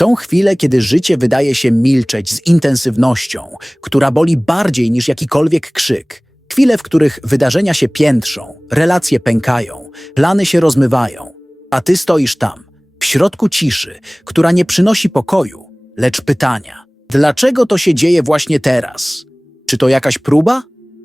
Są chwile, kiedy życie wydaje się milczeć z intensywnością, która boli bardziej niż jakikolwiek krzyk. Chwile, w których wydarzenia się piętrzą, relacje pękają, plany się rozmywają, a ty stoisz tam, w środku ciszy, która nie przynosi pokoju, lecz pytania. Dlaczego to się dzieje właśnie teraz? Czy to jakaś próba?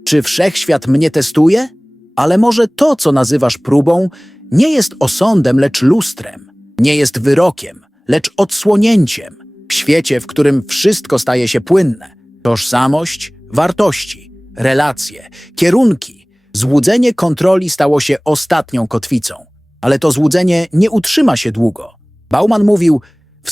Czy wszechświat mnie testuje? Ale może to, co nazywasz próbą, nie jest osądem, lecz lustrem, nie jest wyrokiem, lecz odsłonięciem. W świecie, w którym wszystko staje się płynne, tożsamość, wartości, relacje, kierunki, złudzenie kontroli stało się ostatnią kotwicą. Ale to złudzenie nie utrzyma się długo. Bauman mówił, w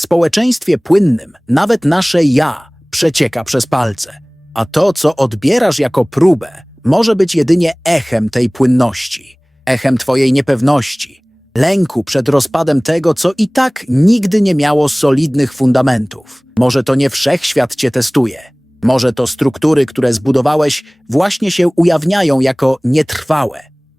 społeczeństwie płynnym nawet nasze ja przecieka przez palce, a to, co odbierasz jako próbę, może być jedynie echem tej płynności, echem twojej niepewności, lęku przed rozpadem tego, co i tak nigdy nie miało solidnych fundamentów. Może to nie wszechświat cię testuje. Może to struktury, które zbudowałeś, właśnie się ujawniają jako nietrwałe.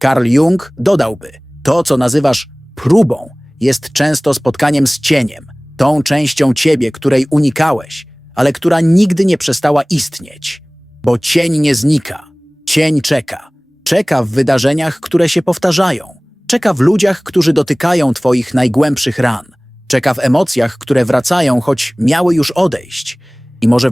Carl Jung dodałby, to, co nazywasz próbą, jest często spotkaniem z cieniem, tą częścią ciebie, której unikałeś, ale która nigdy nie przestała istnieć. Bo cień nie znika, cień czeka. Czeka w wydarzeniach, które się powtarzają. Czeka w ludziach, którzy dotykają twoich najgłębszych ran. Czeka w emocjach, które wracają, choć miały już odejść. I może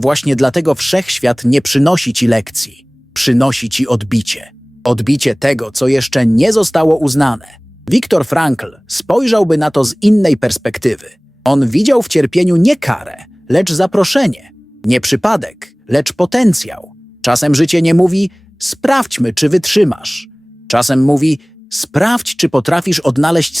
właśnie dlatego wszechświat nie przynosi ci lekcji. Przynosi ci odbicie. Odbicie tego, co jeszcze nie zostało uznane. Viktor Frankl spojrzałby na to z innej perspektywy. On widział w cierpieniu nie karę, lecz zaproszenie. Nie przypadek, lecz potencjał. Czasem życie nie mówi, sprawdźmy, czy wytrzymasz. Czasem mówi, sprawdź, czy potrafisz odnaleźć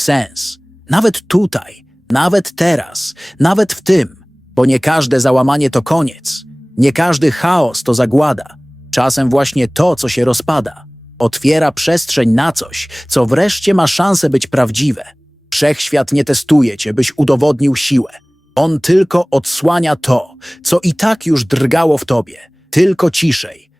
sens. Nawet tutaj, nawet teraz, nawet w tym, bo nie każde załamanie to koniec. Nie każdy chaos to zagłada. Czasem właśnie to, co się rozpada, otwiera przestrzeń na coś, co wreszcie ma szansę być prawdziwe. Wszechświat nie testuje cię, byś udowodnił siłę. On tylko odsłania to, co i tak już drgało w tobie, tylko ciszej,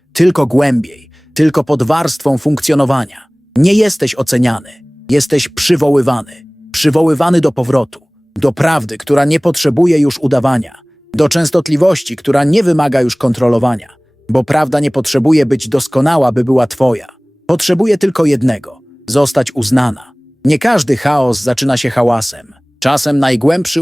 tylko głębiej, tylko pod warstwą funkcjonowania. Nie jesteś oceniany, jesteś przywoływany, przywoływany do powrotu, do prawdy, która nie potrzebuje już udawania, do częstotliwości, która nie wymaga już kontrolowania, bo prawda nie potrzebuje być doskonała, by była twoja. Potrzebuje tylko jednego. Zostać uznana. Nie każdy chaos zaczyna się hałasem. Czasem najgłębszy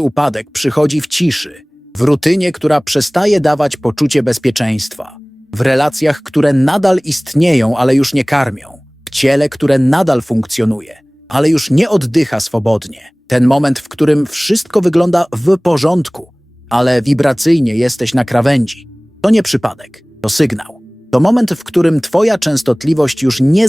upadek przychodzi w ciszy, w rutynie, która przestaje dawać poczucie bezpieczeństwa, w relacjach, które nadal istnieją, ale już nie karmią, ciele, które nadal funkcjonuje, ale już nie oddycha swobodnie. Ten moment, w którym wszystko wygląda w porządku, ale wibracyjnie jesteś na krawędzi. To nie przypadek, to sygnał. To moment, w którym twoja częstotliwość już nie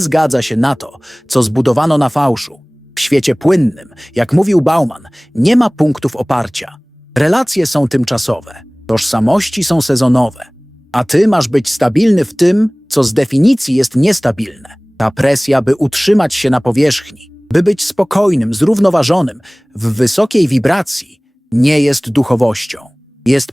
zgadza się na to, co zbudowano na fałszu. W świecie płynnym, jak mówił Bauman, nie ma punktów oparcia. Relacje są tymczasowe, tożsamości są sezonowe, a ty masz być stabilny w tym, co z definicji jest niestabilne. Ta presja, by utrzymać się na powierzchni, by być spokojnym, zrównoważonym, w wysokiej wibracji, nie jest duchowością. Jest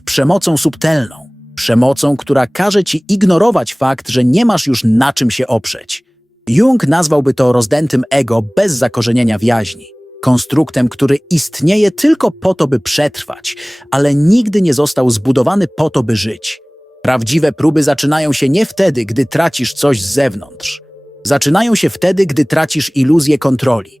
przemocą subtelną, przemocą, która każe ci ignorować fakt, że nie masz już na czym się oprzeć. Jung nazwałby to rozdętym ego bez zakorzenienia w jaźni. Konstruktem, który istnieje tylko po to, by przetrwać, ale nigdy nie został zbudowany po to, by żyć. Prawdziwe próby zaczynają się nie wtedy, gdy tracisz coś z zewnątrz. Zaczynają się wtedy, gdy tracisz iluzję kontroli,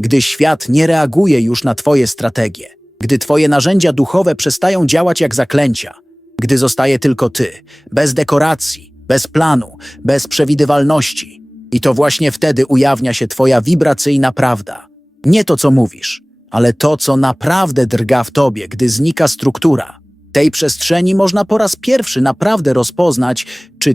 gdy świat nie reaguje już na twoje strategie, gdy twoje narzędzia duchowe przestają działać jak zaklęcia, gdy zostaje tylko ty, bez dekoracji, bez planu, bez przewidywalności. I to właśnie wtedy ujawnia się twoja wibracyjna prawda. Nie to, co mówisz, ale to, co naprawdę drga w tobie, gdy znika struktura. Tej przestrzeni można po raz pierwszy naprawdę rozpoznać, czy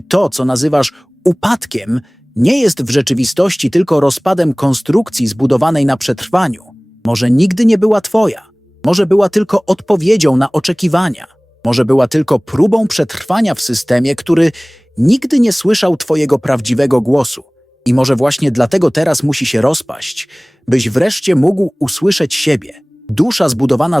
to, co nazywasz upadkiem, nie jest w rzeczywistości tylko rozpadem konstrukcji zbudowanej na przetrwaniu. Może nigdy nie była twoja, może była tylko odpowiedzią na oczekiwania, może była tylko próbą przetrwania w systemie, który nigdy nie słyszał twojego prawdziwego głosu. I może właśnie dlatego teraz musi się rozpaść, byś wreszcie mógł usłyszeć siebie. Dusza zbudowana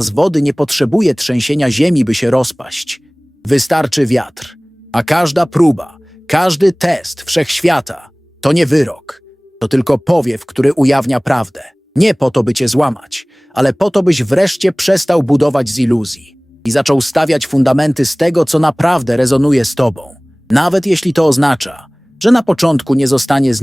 z wody nie potrzebuje trzęsienia ziemi, by się rozpaść. Wystarczy wiatr, a każda próba, każdy test wszechświata to nie wyrok, to tylko powiew, który ujawnia prawdę. Nie po to, by cię złamać, ale po to, byś wreszcie przestał budować z iluzji. i zaczął stawiać fundamenty z tego, co naprawdę rezonuje z tobą. Nawet jeśli to oznacza, że na początku nie zostanie z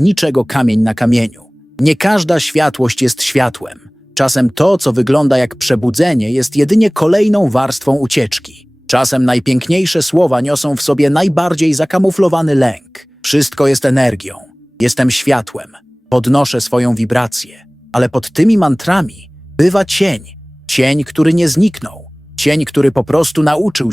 niczego kamień na kamieniu. Nie każda światłość jest światłem. Czasem to, co wygląda jak przebudzenie, jest jedynie kolejną warstwą ucieczki. Czasem najpiękniejsze słowa niosą w sobie najbardziej zakamuflowany lęk. Wszystko jest energią. Jestem światłem. Podnoszę swoją wibrację. Ale pod tymi mantrami bywa cień. Cień, który nie zniknął. Cień, który po prostu nauczył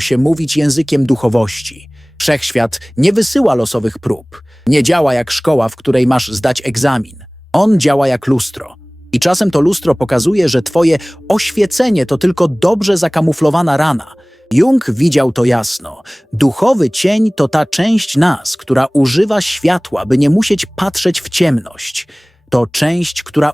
się mówić językiem duchowości. Wszechświat nie wysyła losowych prób. Nie działa jak szkoła, w której masz zdać egzamin. On działa jak lustro. I czasem to lustro pokazuje, że twoje oświecenie to tylko dobrze zakamuflowana rana. Jung widział to jasno. Duchowy cień to ta część nas, która używa światła, by nie musieć patrzeć w ciemność. To część, która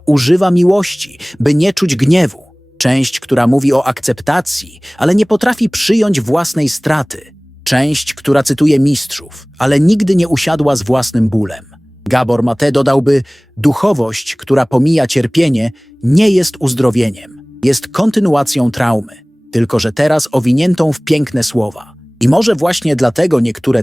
używa miłości, by nie czuć gniewu. Część, która mówi o akceptacji, ale nie potrafi przyjąć własnej straty. Część, która cytuje mistrzów, ale nigdy nie usiadła z własnym bólem. Gabor Mate dodałby: Duchowość, która pomija cierpienie, nie jest uzdrowieniem, jest kontynuacją traumy, tylko że teraz owiniętą w piękne słowa. I może właśnie dlatego niektóre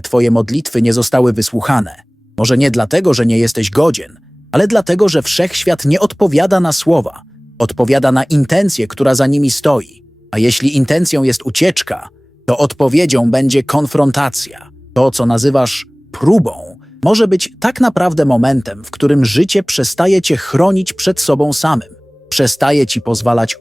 Twoje modlitwy nie zostały wysłuchane. Może nie dlatego, że nie jesteś godzien, ale dlatego, że wszechświat nie odpowiada na słowa, odpowiada na intencję, która za nimi stoi. A jeśli intencją jest ucieczka, to odpowiedzią będzie konfrontacja. To, co nazywasz próbą, może być tak naprawdę momentem, w którym życie przestaje cię chronić przed sobą samym, przestaje ci pozwalać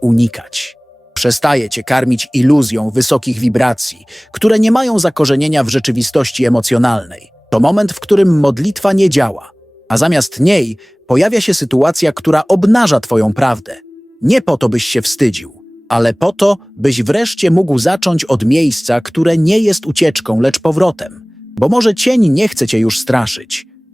unikać. Przestaje cię karmić iluzją wysokich wibracji, które nie mają zakorzenienia w rzeczywistości emocjonalnej. To moment, w którym modlitwa nie działa, a zamiast niej pojawia się sytuacja, która obnaża twoją prawdę. Nie po to, byś się wstydził, ale po to, byś wreszcie mógł zacząć od miejsca, które nie jest ucieczką, lecz powrotem. Bo może cień nie chce cię już straszyć.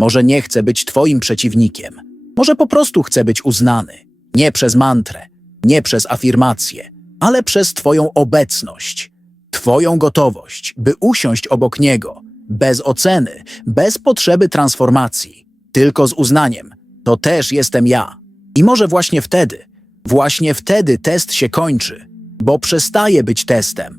Może nie chce być twoim przeciwnikiem. Może po prostu chce być uznany. Nie przez mantrę, nie przez afirmację, ale przez twoją obecność. Twoją gotowość, by usiąść obok niego, bez oceny, bez potrzeby transformacji, tylko z uznaniem. To też jestem ja. I może właśnie wtedy, właśnie wtedy test się kończy, bo przestaje być testem,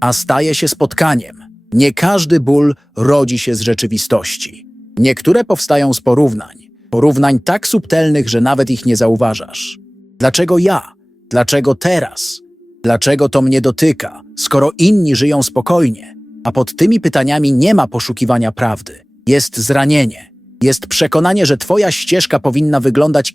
a staje się spotkaniem. Nie każdy ból rodzi się z rzeczywistości. Niektóre powstają z porównań, porównań tak subtelnych, że nawet ich nie zauważasz. Dlaczego ja? Dlaczego teraz? Dlaczego to mnie dotyka, skoro inni żyją spokojnie? A pod tymi pytaniami nie ma poszukiwania prawdy. Jest zranienie. Jest przekonanie, że twoja ścieżka powinna wyglądać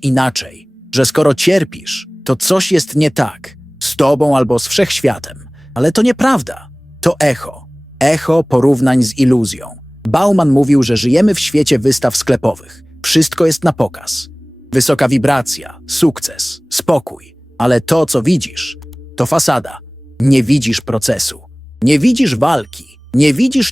inaczej. Że skoro cierpisz, to coś jest nie tak. Z tobą albo z wszechświatem. Ale to nieprawda. To echo. Echo porównań z iluzją. Bauman mówił, że żyjemy w świecie wystaw sklepowych. Wszystko jest na pokaz. Wysoka wibracja, sukces, spokój. Ale to, co widzisz, to fasada. Nie widzisz procesu. Nie widzisz walki. Nie widzisz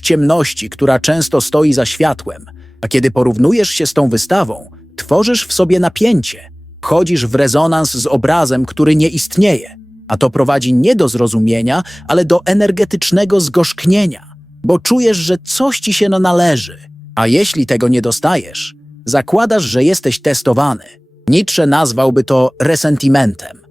ciemności, która często stoi za światłem. A kiedy porównujesz się z tą wystawą, tworzysz w sobie napięcie. Wchodzisz w rezonans z obrazem, który nie istnieje. A to prowadzi nie do zrozumienia, ale do energetycznego zgorzknienia, bo czujesz, że coś ci się należy. A jeśli tego nie dostajesz, zakładasz, że jesteś testowany. Nietzsche nazwałby to resentimentem,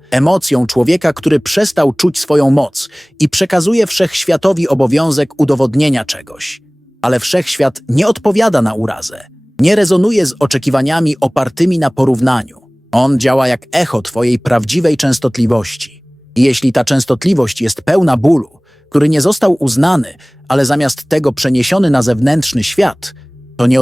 emocją człowieka, który przestał czuć swoją moc i przekazuje wszechświatowi obowiązek udowodnienia czegoś. Ale wszechświat nie odpowiada na urazę, nie rezonuje z oczekiwaniami opartymi na porównaniu. On działa jak echo twojej prawdziwej częstotliwości. I jeśli ta częstotliwość jest pełna bólu, który nie został uznany, ale zamiast tego przeniesiony na zewnętrzny świat, to nie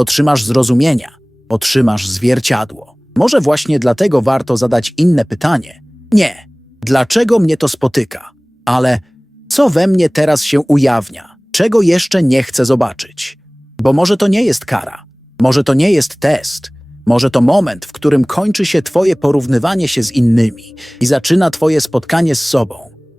otrzymasz zrozumienia, otrzymasz zwierciadło. Może właśnie dlatego warto zadać inne pytanie. Nie, dlaczego mnie to spotyka, ale co we mnie teraz się ujawnia, czego jeszcze nie chcę zobaczyć? Bo może to nie jest kara, może to nie jest test, może to moment, w którym kończy się Twoje porównywanie się z innymi i zaczyna Twoje spotkanie z sobą.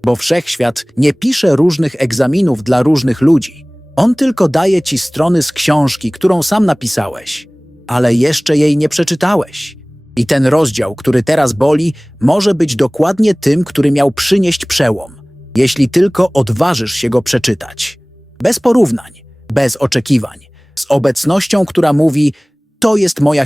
Bo wszechświat nie pisze różnych egzaminów dla różnych ludzi. On tylko daje Ci strony z książki, którą sam napisałeś, ale jeszcze jej nie przeczytałeś. I ten rozdział, który teraz boli, może być dokładnie tym, który miał przynieść przełom, jeśli tylko odważysz się go przeczytać. Bez porównań, bez oczekiwań, z obecnością, która mówi: To jest moja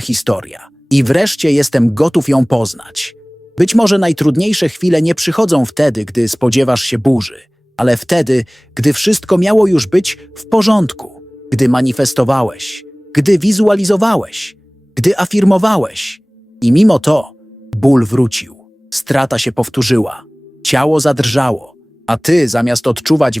historia i wreszcie jestem gotów ją poznać. Być może najtrudniejsze chwile nie przychodzą wtedy, gdy spodziewasz się burzy, ale wtedy, gdy wszystko miało już być w porządku, gdy manifestowałeś, gdy wizualizowałeś, gdy afirmowałeś. I mimo to ból wrócił, strata się powtórzyła, ciało zadrżało, a ty zamiast odczuwać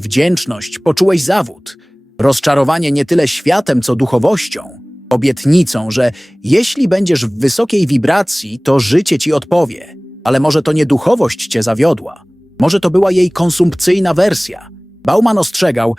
wdzięczność, poczułeś zawód. Rozczarowanie nie tyle światem, co duchowością, obietnicą, że jeśli będziesz w wysokiej wibracji, to życie ci odpowie. Ale może to nie duchowość cię zawiodła. Może to była jej konsumpcyjna wersja. Bauman ostrzegał,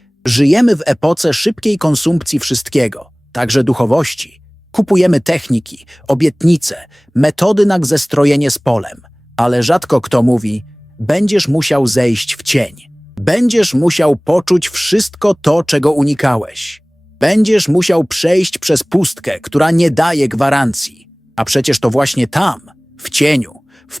żyjemy w epoce szybkiej konsumpcji wszystkiego, także duchowości. Kupujemy techniki, obietnice, metody na zestrojenie z polem. Ale rzadko kto mówi, będziesz musiał zejść w cień. Będziesz musiał poczuć wszystko to, czego unikałeś. Będziesz musiał przejść przez pustkę, która nie daje gwarancji. A przecież to właśnie tam, w cieniu, w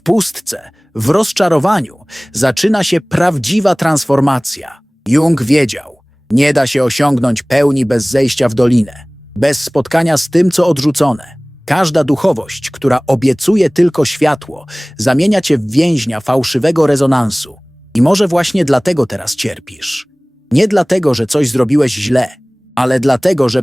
pustce, w rozczarowaniu, zaczyna się prawdziwa transformacja. Jung wiedział, nie da się osiągnąć pełni bez zejścia w dolinę, bez spotkania z tym, co odrzucone. Każda duchowość, która obiecuje tylko światło, zamienia cię w więźnia fałszywego rezonansu. I może właśnie dlatego teraz cierpisz. Nie dlatego, że coś zrobiłeś źle, ale dlatego, że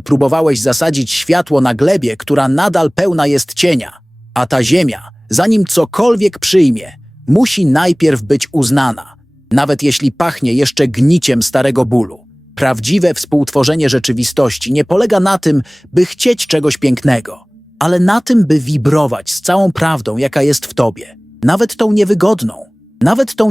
próbowałeś zasadzić światło na glebie, która nadal pełna jest cienia. A ta ziemia, zanim cokolwiek przyjmie, musi najpierw być uznana, nawet jeśli pachnie jeszcze gniciem starego bólu. Prawdziwe współtworzenie rzeczywistości nie polega na tym, by chcieć czegoś pięknego, ale na tym, by wibrować z całą prawdą, jaka jest w tobie, nawet tą niewygodną, nawet tą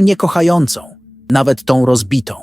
niekochającą, nawet tą rozbitą.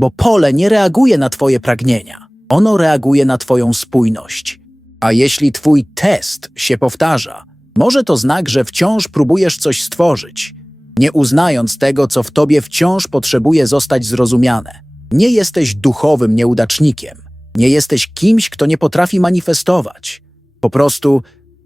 Bo pole nie reaguje na twoje pragnienia, ono reaguje na twoją spójność. A jeśli twój test się powtarza, może to znak, że wciąż próbujesz coś stworzyć, nie uznając tego, co w tobie wciąż potrzebuje zostać zrozumiane. Nie jesteś duchowym nieudacznikiem, nie jesteś kimś, kto nie potrafi manifestować. Po prostu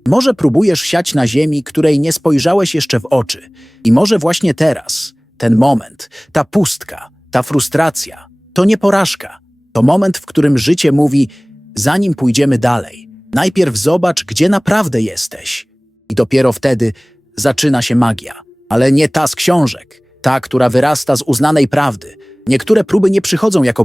może próbujesz siać na ziemi, której nie spojrzałeś jeszcze w oczy. I może właśnie teraz, ten moment, ta pustka, ta frustracja, to nie porażka. To moment, w którym życie mówi, zanim pójdziemy dalej, najpierw zobacz, gdzie naprawdę jesteś. I dopiero wtedy zaczyna się magia. Ale nie ta z książek, ta, która wyrasta z uznanej prawdy. Niektóre próby nie przychodzą jako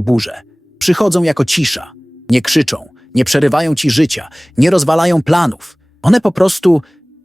burze, przychodzą jako cisza. Nie krzyczą, nie przerywają ci życia, nie rozwalają planów. One po prostu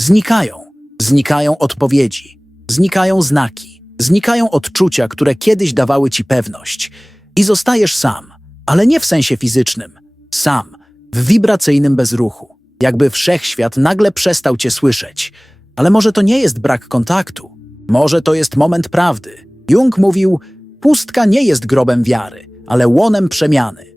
znikają. Znikają odpowiedzi, znikają znaki, znikają odczucia, które kiedyś dawały ci pewność. I zostajesz sam, ale nie w sensie fizycznym. Sam, w wibracyjnym bezruchu. Jakby wszechświat nagle przestał cię słyszeć. Ale może to nie jest brak kontaktu. Może to jest moment prawdy. Jung mówił, pustka nie jest grobem wiary, ale łonem przemiany.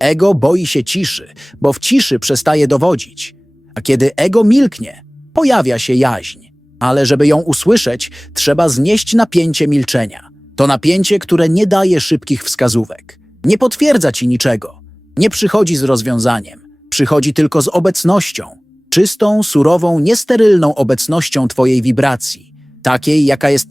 Ego boi się ciszy, bo w ciszy przestaje dowodzić. A kiedy ego milknie, pojawia się jaźń. Ale żeby ją usłyszeć, trzeba znieść napięcie milczenia. To napięcie, które nie daje szybkich wskazówek. Nie potwierdza ci niczego. Nie przychodzi z rozwiązaniem. Przychodzi tylko z obecnością. Czystą, surową, niesterylną obecnością twojej wibracji. Takiej, jaka jest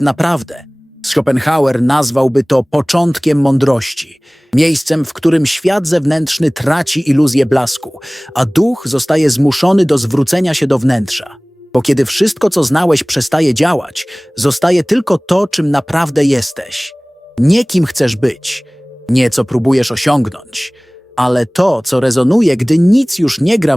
naprawdę. Schopenhauer nazwałby to początkiem mądrości. Miejscem, w którym świat zewnętrzny traci iluzję blasku, a duch zostaje zmuszony do zwrócenia się do wnętrza. Bo kiedy wszystko, co znałeś, przestaje działać, zostaje tylko to, czym naprawdę jesteś. Nie kim chcesz być, nie co próbujesz osiągnąć, ale to, co rezonuje, gdy nic już nie gra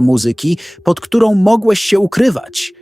muzyki, pod którą mogłeś się ukrywać.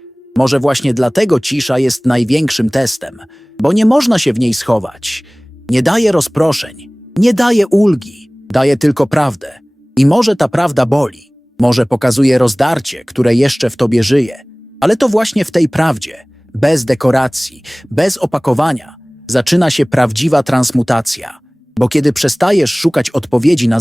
Może właśnie dlatego cisza jest największym testem, bo nie można się w niej schować. Nie daje rozproszeń, nie daje ulgi, daje tylko prawdę. I może ta prawda boli, może pokazuje rozdarcie, które jeszcze w tobie żyje, ale to właśnie w tej prawdzie, bez dekoracji, bez opakowania, zaczyna się prawdziwa transmutacja. Bo kiedy przestajesz szukać odpowiedzi na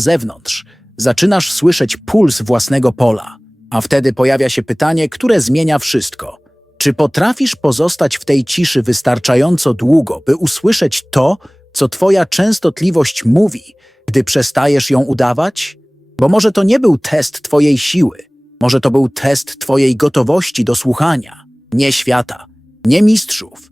zewnątrz, zaczynasz słyszeć puls własnego pola. A wtedy pojawia się pytanie, które zmienia wszystko. Czy potrafisz pozostać w tej ciszy wystarczająco długo, by usłyszeć to, co twoja częstotliwość mówi, gdy przestajesz ją udawać? Bo może to nie był test twojej siły, może to był test twojej gotowości do słuchania, nie świata, nie mistrzów,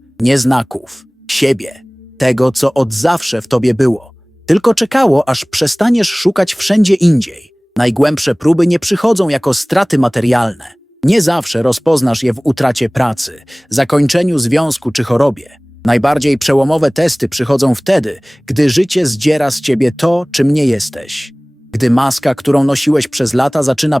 nie znaków, siebie, tego, co od zawsze w tobie było. Tylko czekało, aż przestaniesz szukać wszędzie indziej. Najgłębsze próby nie przychodzą jako straty materialne. Nie zawsze rozpoznasz je w utracie pracy, zakończeniu związku czy chorobie. Najbardziej przełomowe testy przychodzą wtedy, gdy życie zdziera z ciebie to, czym nie jesteś. Gdy maska, którą nosiłeś przez lata, zaczyna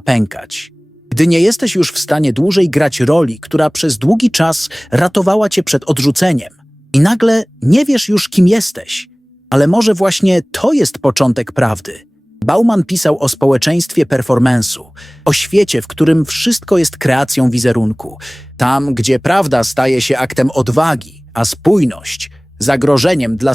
pękać. Gdy nie jesteś już w stanie dłużej grać roli, która przez długi czas ratowała cię przed odrzuceniem. I nagle nie wiesz już, kim jesteś. Ale może właśnie to jest początek prawdy. Bauman pisał o społeczeństwie performance'u, o świecie, w którym wszystko jest kreacją wizerunku. Tam, gdzie prawda staje się aktem odwagi, a spójność zagrożeniem dla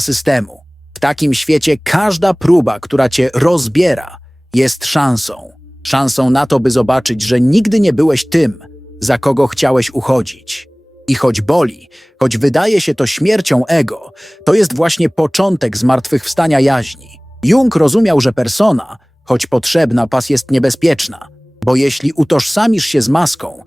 systemu. W takim świecie każda próba, która cię rozbiera, jest szansą. Szansą na to, by zobaczyć, że nigdy nie byłeś tym, za kogo chciałeś uchodzić. I choć boli, choć wydaje się to śmiercią ego, to jest właśnie początek zmartwychwstania jaźni. Jung rozumiał, że persona, choć potrzebna, pas jest niebezpieczna, bo jeśli utożsamisz się z maską,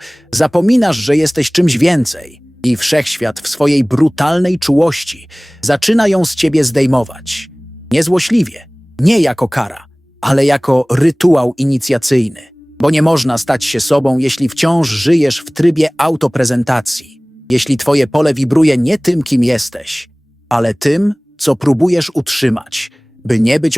zapominasz, że jesteś czymś więcej i wszechświat w swojej brutalnej czułości zaczyna ją z ciebie zdejmować. Niezłośliwie, nie jako kara, ale jako rytuał inicjacyjny, bo nie można stać się sobą, jeśli wciąż żyjesz w trybie autoprezentacji, jeśli twoje pole wibruje nie tym, kim jesteś, ale tym, co próbujesz utrzymać, by nie być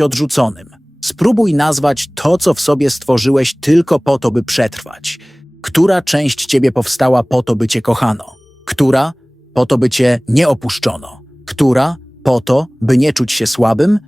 odrzuconym. Spróbuj nazwać to, co w sobie stworzyłeś tylko po to, by przetrwać. Która część ciebie powstała po to, by cię kochano? Która po to, by cię nie opuszczono? Która po to, by nie czuć się słabym?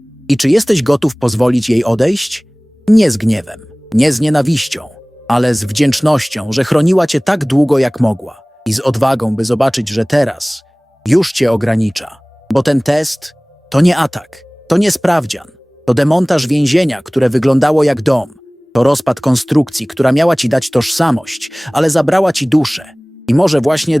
I czy jesteś gotów pozwolić jej odejść? Nie z gniewem, nie z nienawiścią, ale z wdzięcznością, że chroniła cię tak długo, jak mogła i z odwagą, by zobaczyć, że teraz już cię ogranicza. Bo ten test to nie atak, to nie sprawdzian, to demontaż więzienia, które wyglądało jak dom. To rozpad konstrukcji, która miała ci dać tożsamość, ale zabrała ci duszę. I może właśnie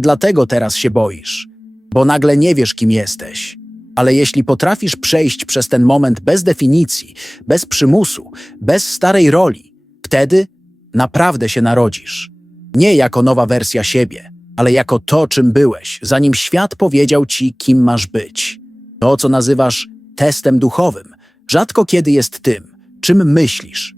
dlatego teraz się boisz, bo nagle nie wiesz, kim jesteś. Ale jeśli potrafisz przejść przez ten moment bez definicji, bez przymusu, bez starej roli, wtedy naprawdę się narodzisz. Nie jako nowa wersja siebie, ale jako to, czym byłeś, zanim świat powiedział ci, kim masz być. To, co nazywasz testem duchowym, rzadko kiedy jest tym, czym myślisz,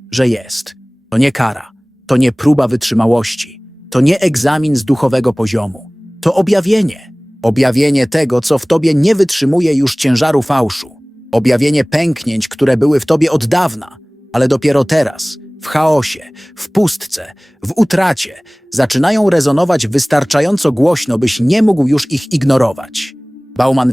że jest. To nie kara, to nie próba wytrzymałości, to nie egzamin z duchowego poziomu, to objawienie. Objawienie tego, co w tobie nie wytrzymuje już ciężaru fałszu. Objawienie pęknięć, które były w tobie od dawna, ale dopiero teraz, w chaosie, w pustce, w utracie, zaczynają rezonować wystarczająco głośno, byś nie mógł już ich ignorować. Bauman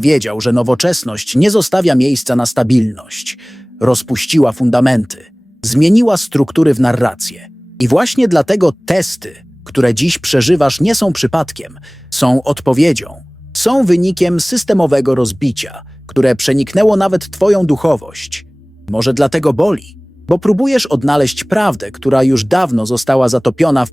wiedział, że nowoczesność nie zostawia miejsca na stabilność. Rozpuściła fundamenty, zmieniła struktury w narrację. I właśnie dlatego testy, które dziś przeżywasz, nie są przypadkiem, są odpowiedzią. Są wynikiem systemowego rozbicia, które przeniknęło nawet twoją duchowość. Może dlatego boli, bo próbujesz odnaleźć prawdę, która już dawno została zatopiona w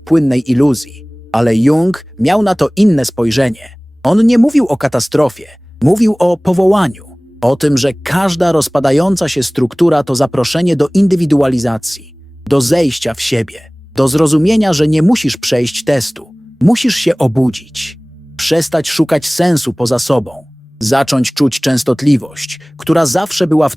płynnej iluzji. Ale Jung miał na to inne spojrzenie. On nie mówił o katastrofie, mówił o powołaniu, o tym, że każda rozpadająca się struktura to zaproszenie do indywidualizacji, do zejścia w siebie, do zrozumienia, że nie musisz przejść testu, musisz się obudzić, przestać szukać sensu poza sobą, zacząć czuć częstotliwość, która zawsze była w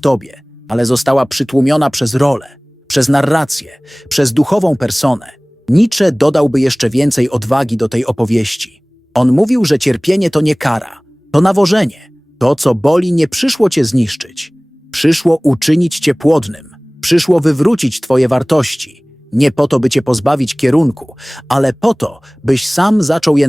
tobie, ale została przytłumiona przez rolę, przez narrację, przez duchową personę. Nietzsche dodałby jeszcze więcej odwagi do tej opowieści. On mówił, że cierpienie to nie kara, to nawożenie. To, co boli, nie przyszło cię zniszczyć. Przyszło uczynić cię płodnym. Przyszło wywrócić twoje wartości. Nie po to, by cię pozbawić kierunku, ale po to, byś sam zaczął je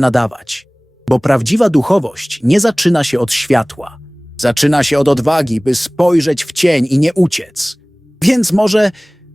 nadawać. Bo prawdziwa duchowość nie zaczyna się od światła. Zaczyna się od odwagi, by spojrzeć w cień i nie uciec. Więc może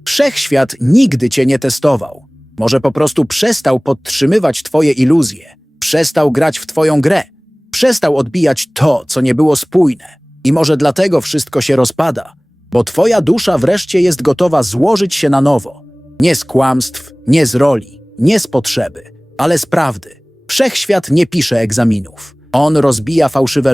wszechświat nigdy cię nie testował. Może po prostu przestał podtrzymywać twoje iluzje, przestał grać w twoją grę, przestał odbijać to, co nie było spójne. I może dlatego wszystko się rozpada, bo twoja dusza wreszcie jest gotowa złożyć się na nowo. Nie z kłamstw, nie z roli, nie z potrzeby, ale z prawdy. Wszechświat nie pisze egzaminów. On rozbija fałszywe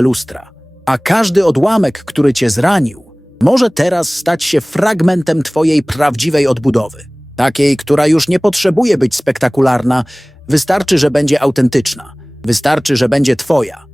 lustra, a każdy odłamek, który cię zranił, może teraz stać się fragmentem twojej prawdziwej odbudowy. Takiej, która już nie potrzebuje być spektakularna, wystarczy, że będzie autentyczna. Wystarczy, że będzie twoja.